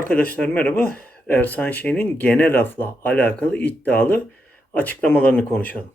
Arkadaşlar merhaba. Ersan Şen'in genel afla alakalı iddialı açıklamalarını konuşalım.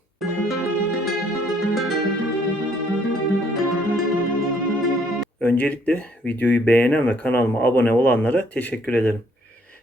Öncelikle videoyu beğenen ve kanalıma abone olanlara teşekkür ederim.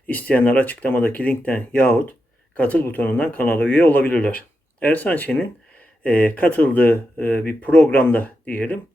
İsteyenler açıklamadaki linkten yahut katıl butonundan kanala üye olabilirler. Ersan Şen'in e, katıldığı e, bir programda diyelim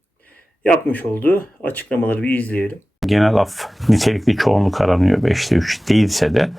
yapmış olduğu açıklamaları bir izleyelim. Genel af nitelikli çoğunluk aranıyor 5'te 3 değilse de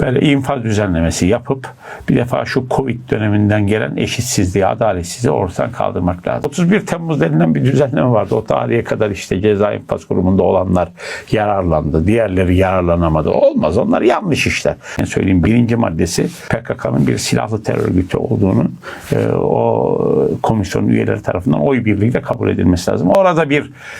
böyle infaz düzenlemesi yapıp bir defa şu Covid döneminden gelen eşitsizliği, adaletsizliği ortadan kaldırmak lazım. 31 Temmuz denilen bir düzenleme vardı. O tarihe kadar işte ceza infaz kurumunda olanlar yararlandı. Diğerleri yararlanamadı. Olmaz. Onlar yanlış işler. Ben söyleyeyim birinci maddesi PKK'nın bir silahlı terör örgütü olduğunu e, o komisyon üyeleri tarafından oy birliğiyle kabul edilmesi lazım. Orada bir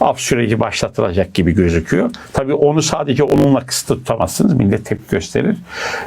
af süreci başlatılacak gibi gözüküyor. Tabii onu sadece onunla kısıtlı tutamazsınız. Millet tepki gösterir.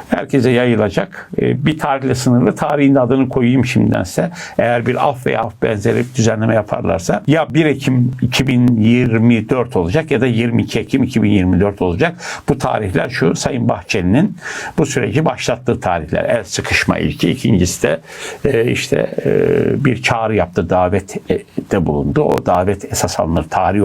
Herkese yayılacak. E, Bir tarihle sınırlı. Tarihin adını koyayım şimdidense. Eğer bir af veya af benzeri düzenleme yaparlarsa ya 1 Ekim 2024 olacak ya da 22 Ekim 2024 olacak. Bu tarihler şu Sayın Bahçeli'nin bu süreci başlattığı tarihler. El sıkışma ilki. İkincisi de e, işte e, bir çağrı yaptı. Davette bulundu. O davet esas alınır tarih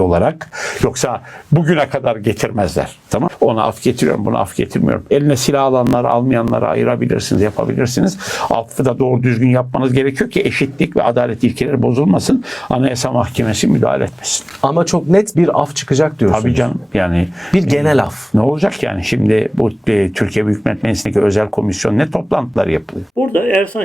olarak. Yoksa bugüne kadar getirmezler. Tamam. Ona af getiriyorum, buna af getirmiyorum. Eline silah alanları, almayanları ayırabilirsiniz, yapabilirsiniz. Affı da doğru düzgün yapmanız gerekiyor ki eşitlik ve adalet ilkeleri bozulmasın. Anayasa Mahkemesi müdahale etmesin. Ama çok net bir af çıkacak diyorsunuz. Tabii canım yani Bir genel af. ne olacak yani şimdi bu e, Türkiye Büyük Millet Meclisi'ndeki özel komisyon ne toplantılar yapılıyor? Burada Ersan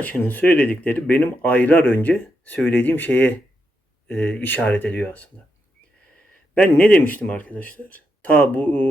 Şen'in söyledikleri benim aylar önce söylediğim şeye e, işaret ediyor aslında. Ben ne demiştim arkadaşlar? Ta bu e,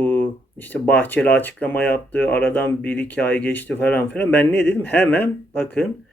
işte Bahçeli açıklama yaptı, aradan 1-2 ay geçti falan filan. Ben ne dedim? Hemen bakın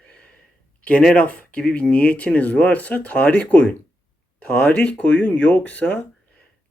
genel af gibi bir niyetiniz varsa tarih koyun. Tarih koyun yoksa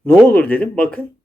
ne olur dedim. Bakın.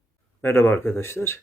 Merhaba arkadaşlar.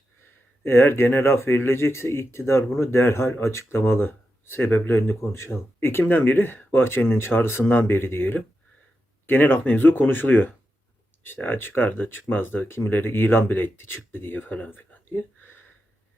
Eğer genel af verilecekse iktidar bunu derhal açıklamalı. Sebeplerini konuşalım. Ekim'den beri Bahçeli'nin çağrısından beri diyelim. Genel af mevzu konuşuluyor. İşte çıkardı çıkmazdı kimileri ilan bile etti çıktı diye falan filan diye.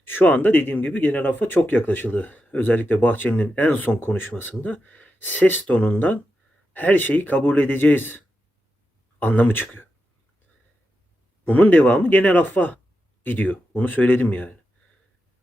Şu anda dediğim gibi genel affa çok yaklaşıldı. Özellikle Bahçeli'nin en son konuşmasında ses tonundan her şeyi kabul edeceğiz anlamı çıkıyor. Bunun devamı genel affa gidiyor. Bunu söyledim yani.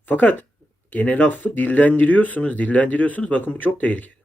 Fakat genel affı dillendiriyorsunuz, dillendiriyorsunuz. Bakın bu çok tehlikeli.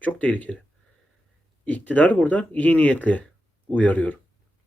Çok tehlikeli. İktidar buradan iyi niyetli uyarıyorum.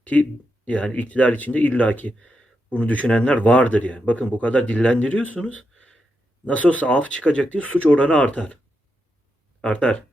Ki yani iktidar içinde illaki bunu düşünenler vardır yani. Bakın bu kadar dillendiriyorsunuz. Nasıl olsa af çıkacak diye suç oranı artar. Artar.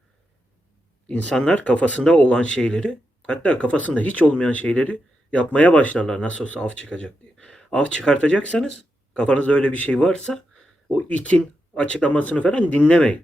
İnsanlar kafasında olan şeyleri hatta kafasında hiç olmayan şeyleri yapmaya başlarlar nasıl olsa af çıkacak diye. Af çıkartacaksanız kafanızda öyle bir şey varsa o itin açıklamasını falan dinlemeyin.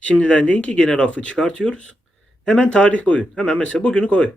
Şimdiden deyin ki genel affı çıkartıyoruz. Hemen tarih koyun. Hemen mesela bugünü koy.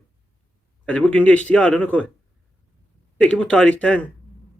Hadi bugün geçti yarını koy. Peki bu tarihten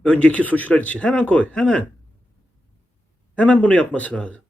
önceki suçlar için hemen koy. Hemen. Hemen bunu yapması lazım.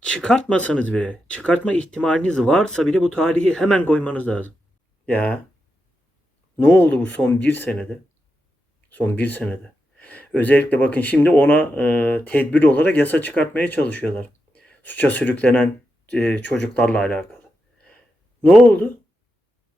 Çıkartmasanız bile, çıkartma ihtimaliniz varsa bile bu tarihi hemen koymanız lazım. Ya ne oldu bu son bir senede? Son bir senede. Özellikle bakın şimdi ona e, tedbir olarak yasa çıkartmaya çalışıyorlar. Suça sürüklenen e, çocuklarla alakalı. Ne oldu?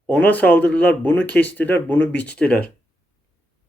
Ona saldırdılar, bunu kestiler, bunu biçtiler.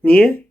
Niye?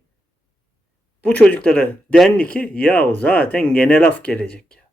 Bu çocuklara dendi ki ya zaten genel af gelecek ya.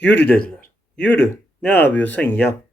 Yürü dediler. Yürü. Ne yapıyorsan yap.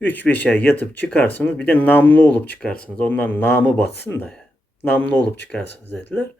3-5 ay yatıp çıkarsınız bir de namlu olup çıkarsınız. Ondan namı batsın da ya. Namlu olup çıkarsınız dediler.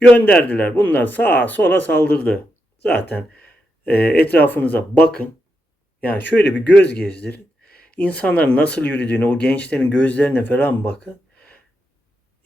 Gönderdiler. Bunlar sağa sola saldırdı. Zaten e, etrafınıza bakın. Yani şöyle bir göz gezdirin. İnsanların nasıl yürüdüğüne, o gençlerin gözlerine falan bakın.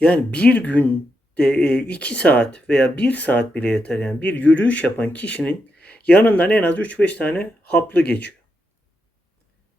Yani bir günde e, iki saat veya bir saat bile yeter. Yani bir yürüyüş yapan kişinin yanından en az 3-5 tane haplı geçiyor.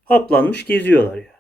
Haplanmış geziyorlar ya.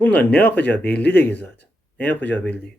Bunlar ne yapacağı belli değil zaten. Ne yapacağı belli değil.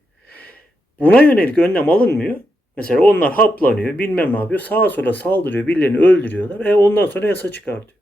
Buna yönelik önlem alınmıyor. Mesela onlar haplanıyor, bilmem ne yapıyor. Sağa sola saldırıyor, birilerini öldürüyorlar. E ondan sonra yasa çıkartıyor.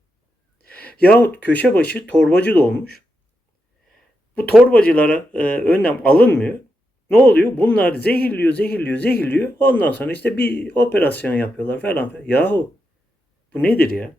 Yahut köşe başı torbacı dolmuş. Bu torbacılara e, önlem alınmıyor. Ne oluyor? Bunlar zehirliyor, zehirliyor, zehirliyor. Ondan sonra işte bir operasyon yapıyorlar falan. filan. Yahu bu nedir ya?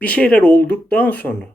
Bir şeyler olduktan sonra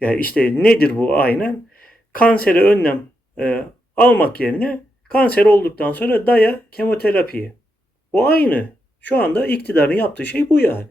yani işte nedir bu aynen? Kansere önlem e, almak yerine kanser olduktan sonra daya kemoterapiye. Bu aynı. Şu anda iktidarın yaptığı şey bu yani.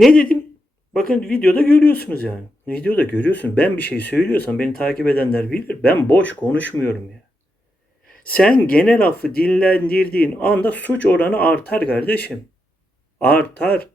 Ne dedim? Bakın videoda görüyorsunuz yani. Videoda görüyorsun. Ben bir şey söylüyorsam beni takip edenler bilir. Ben boş konuşmuyorum ya. Sen genel affı dillendirdiğin anda suç oranı artar kardeşim. Artar.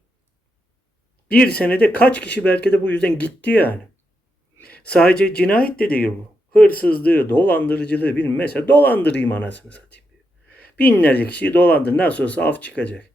Bir senede kaç kişi belki de bu yüzden gitti yani. Sadece cinayet de değil bu. Hırsızlığı, dolandırıcılığı bilmem. Mesela dolandırayım anasını satayım. Binlerce kişiyi dolandır. Nasıl olsa af çıkacak.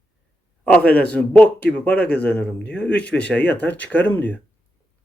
Affedersiniz bok gibi para kazanırım diyor. 3-5 ay yatar çıkarım diyor.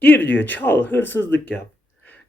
Gir diyor çal hırsızlık yap.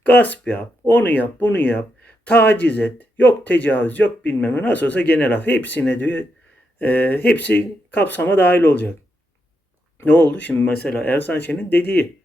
Gasp yap. Onu yap bunu yap. Taciz et. Yok tecavüz yok bilmem. Nasıl olsa genel af. Hepsine diyor. e, hepsi kapsama dahil olacak. Ne oldu? Şimdi mesela Ersan Şen'in dediği.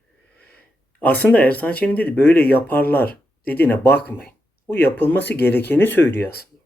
Aslında Ersan Şen'in dediği böyle yaparlar dediğine bakmayın. O yapılması gerekeni söylüyor aslında.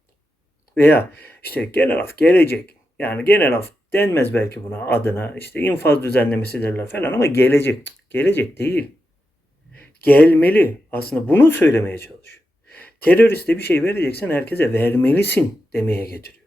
Veya işte genel af gelecek. Yani genel af denmez belki buna adına. işte infaz düzenlemesi derler falan ama gelecek. Gelecek değil. Gelmeli. Aslında bunu söylemeye çalışıyor. Teröriste bir şey vereceksen herkese vermelisin demeye getiriyor.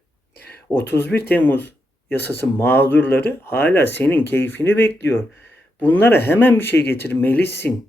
31 Temmuz yasası mağdurları hala senin keyfini bekliyor. Bunlara hemen bir şey getirmelisin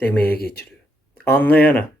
demeye getiriyor. Anlayana.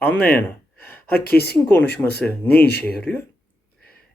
Anlayana. Ha kesin konuşması ne işe yarıyor?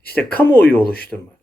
İşte kamuoyu oluşturmak.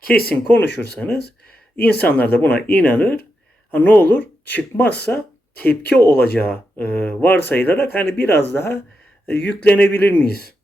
Kesin konuşursanız insanlar da buna inanır. Ha ne olur? Çıkmazsa tepki olacağı e, varsayılarak hani biraz daha e, yüklenebilir miyiz?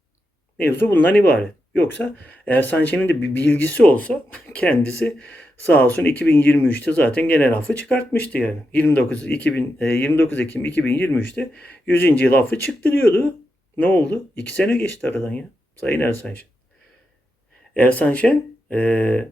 Mevzu bundan ibaret. Yoksa Ersan Şen'in de bir bilgisi olsa kendisi sağ olsun 2023'te zaten genel affı çıkartmıştı yani. 29 2000 e, 29 Ekim 2023'te 100. yıl affı çıktı diyordu. Ne oldu? 2 sene geçti aradan ya. Sayın Ersan Şen. Ersan Şen e,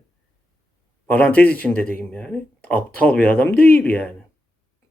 parantez içinde diyeyim yani. Aptal bir adam değil yani.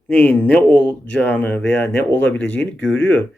Neyin ne olacağını veya ne olabileceğini görüyor.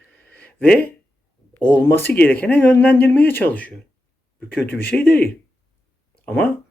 Ve olması gerekene yönlendirmeye çalışıyor. Bu kötü bir şey değil. Ama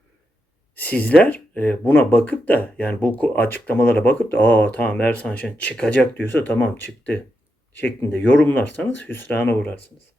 sizler buna bakıp da yani bu açıklamalara bakıp da aa tamam Ersan Şen çıkacak diyorsa tamam çıktı şeklinde yorumlarsanız hüsrana uğrarsınız.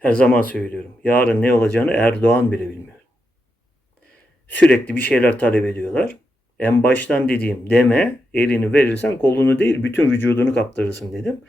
Her zaman söylüyorum. Yarın ne olacağını Erdoğan bile bilmiyor. Sürekli bir şeyler talep ediyorlar. En baştan dediğim deme elini verirsen kolunu değil bütün vücudunu kaptırırsın dedim.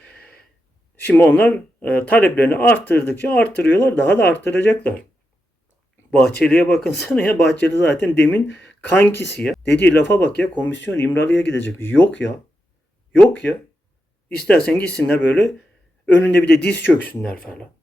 Şimdi onlar e, taleplerini arttırdıkça arttırıyorlar. Daha da arttıracaklar. Bahçeli'ye bakın sana ya. Bahçeli zaten demin kankisi ya. Dediği lafa bak ya. Komisyon İmralı'ya gidecek. Yok ya. Yok ya. İstersen gitsinler böyle önünde bir de diz çöksünler falan.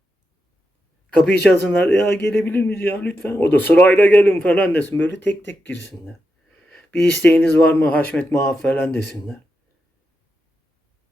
Kapıyı çalsınlar. Ya gelebilir miyiz ya lütfen. O da sırayla gelin falan desin. Böyle tek tek girsinler. Bir isteğiniz var mı Haşmet Muhaf falan desinler.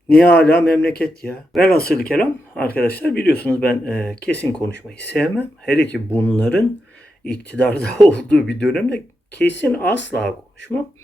Niye hala memleket ya? Velhasıl kelam arkadaşlar biliyorsunuz ben e, kesin konuşmayı sevmem. Hele ki bunların iktidarda olduğu bir dönemde kesin asla konuşmam.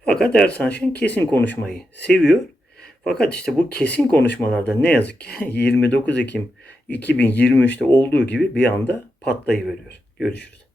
Fakat Ersan Şen kesin konuşmayı seviyor. Fakat işte bu kesin konuşmalarda ne yazık ki 29 Ekim 2023'te olduğu gibi bir anda patlayıveriyor. Görüşürüz.